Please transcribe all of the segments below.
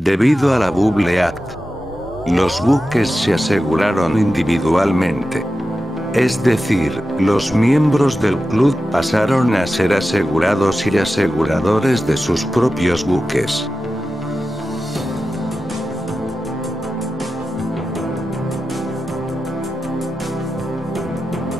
Debido a la Bubble Act, los buques se aseguraron individualmente. Es decir, los miembros del club pasaron a ser asegurados y aseguradores de sus propios buques.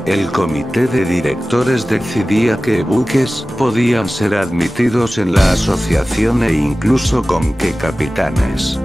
El comité de directores decidía qué buques podían ser admitidos en la asociación e incluso con qué capitanes.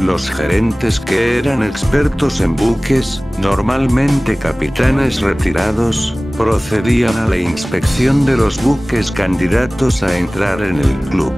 Los gerentes que eran expertos en buques, normalmente capitanes retirados, procedían a la inspección de los buques candidatos a entrar en el club.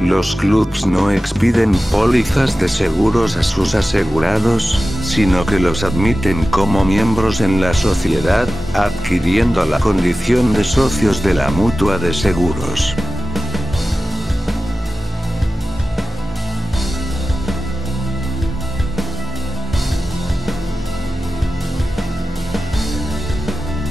Los clubs no expiden pólizas de seguros a sus asegurados, sino que los admiten como miembros en la sociedad, adquiriendo la condición de socios de la mutua de seguros.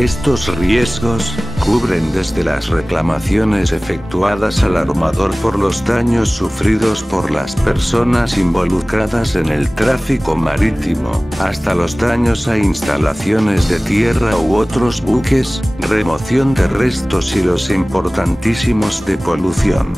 Estos riesgos, cubren desde las reclamaciones efectuadas al armador por los daños sufridos por las personas involucradas en el tráfico marítimo, hasta los daños a instalaciones de tierra u otros buques, remoción de restos y los importantísimos de polución.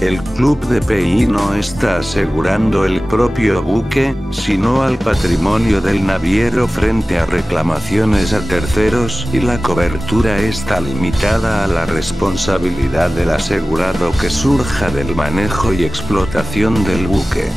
El club de PI no está asegurando el propio buque, sino al patrimonio del naviero frente a reclamaciones a terceros y la cobertura está limitada a la responsabilidad del asegurado que surja del manejo y explotación del buque.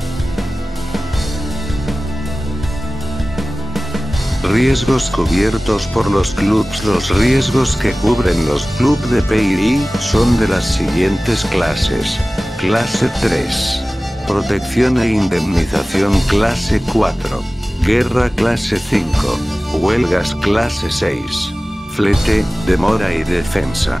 Riesgos cubiertos por los clubs Los riesgos que cubren los clubs de PIRI son de las siguientes clases. Clase 3. Protección e indemnización clase 4. Guerra clase 5. Huelgas clase 6. Flete, demora y defensa.